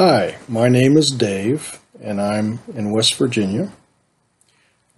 Hi, my name is Dave, and I'm in West Virginia.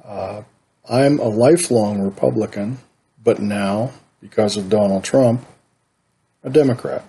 Uh, I'm a lifelong Republican, but now, because of Donald Trump, a Democrat.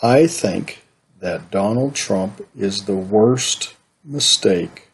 I think that Donald Trump is the worst mistake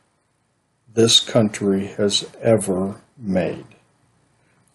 this country has ever made.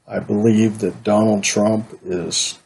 I believe that Donald Trump is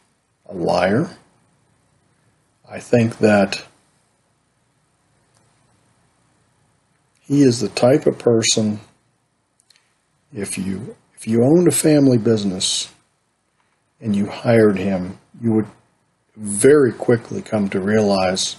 a liar. I think that he is the type of person if you if you owned a family business and you hired him, you would very quickly come to realize,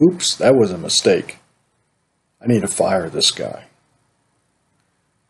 oops, that was a mistake. I need to fire this guy.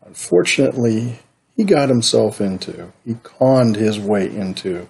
Unfortunately, he got himself into, he conned his way into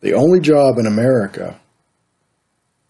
the only job in America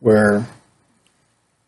where you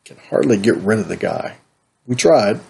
can hardly get rid of the guy. We tried,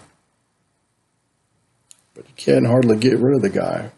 but you can hardly get rid of the guy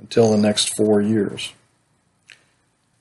until the next four years.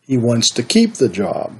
He wants to keep the job,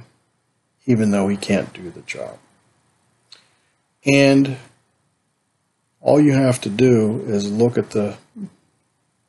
even though he can't do the job. And all you have to do is look at the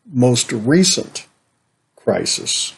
most recent crisis,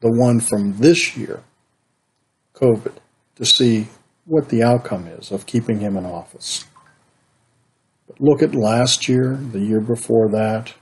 the one from this year, COVID, to see what the outcome is of keeping him in office. But look at last year, the year before that.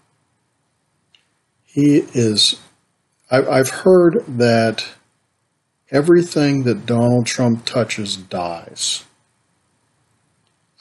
He is, I've heard that everything that Donald Trump touches dies.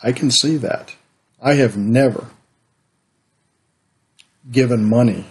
I can see that. I have never given money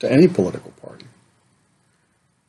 to any political party.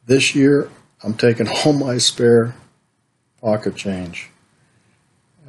This year, I'm taking all my spare pocket change.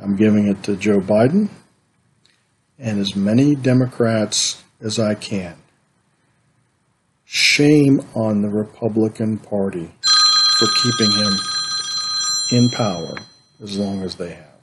I'm giving it to Joe Biden and as many Democrats as I can. Shame on the Republican Party for keeping him in power as long as they have.